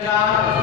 Hello.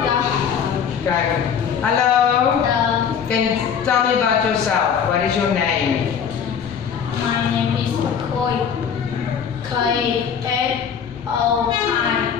Okay. Hello. the, Can you tell me about yourself? What is your name? my name is Khôi. K S O I.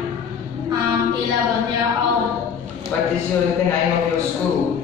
I'm 11 years old. What is your, the name of your school?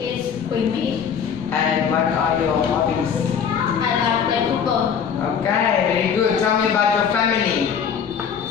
It's Queen Me. And what are your hobbies? I like play football. Okay, very good. Tell me about your family.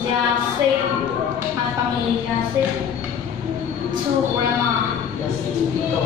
They are six. My family six. Two grandma. Yes, speak up.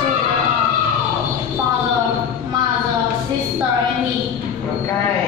Two grandma. Father, mother, sister, and me. Okay.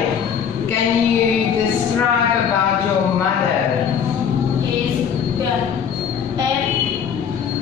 Can you describe about your mother? Is good. F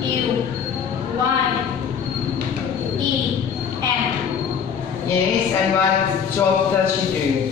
U Y E N. Yes, and what job does she do?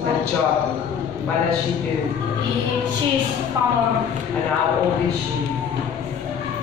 What job? What does she do? He- She's farmer. And how old is she?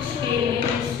She is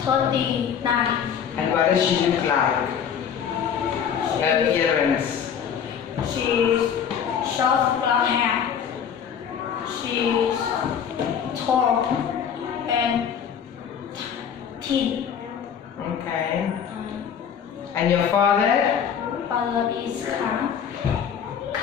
39. And what does she look like? Her appearance. She's short brown hair. She's tall and thin. Okay. Um, and your father? Father is Kang.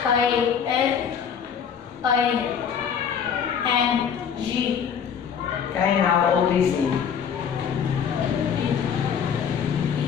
K S A N G. Okay, and how old is he?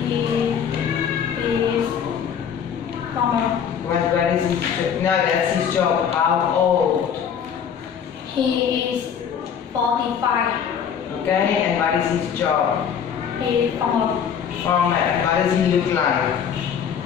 He is farmer. What, what is his job? No, that's his job. How old? He is 45. Okay, and what is his job? He is farmer. Farmer. What does he look like?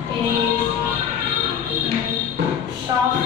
He is mm, short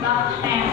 black hair.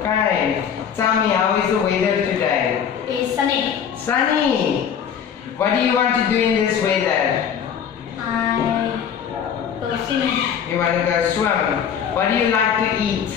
Okay. Tell me, how is the weather today? It's sunny. Sunny. What do you want to do in this weather? I go swimming. You want to go swim. What do you like to eat?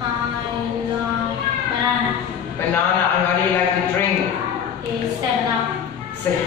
I like banana. Banana. And what do you like to drink? It's seven up. Say-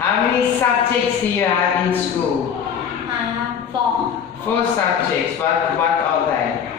How many subjects do you have in school? I have four. Four subjects. What, what are they?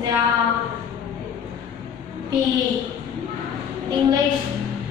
There are PE, English,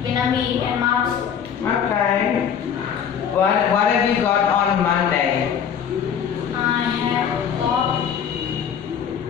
Vietnamese, and maths. Okay. What, what have you got on Monday? I have got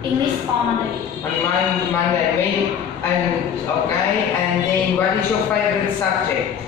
English on Monday. On Mon- Monday, when, and okay, and then what is your favorite subject?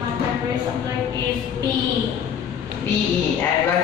My favorite subject is PE. PE, and what's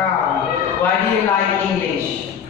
Why do you like English?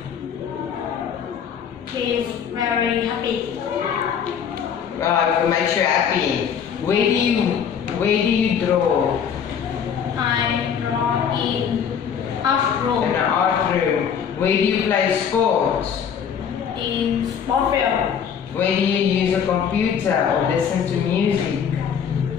He is very happy. Uh, it makes you happy. Where do you, where do you draw? I draw in art In room an art room. Where do you play sports? in sport field Where do you use a computer or listen to music?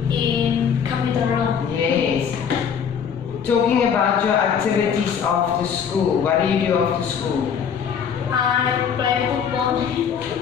in computer room. Yes. Talking about your activities after school. What do you do after school? I play football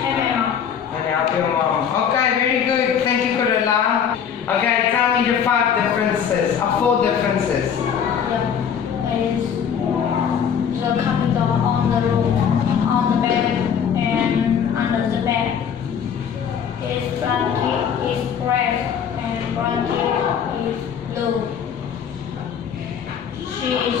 She is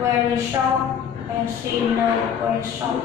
very short and she knows very short.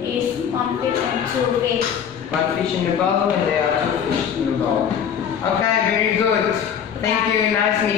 Is one fish and two feet. One fish in the bowl, and there are two fish in the bowl. Okay, very good. Thank you. Nice meeting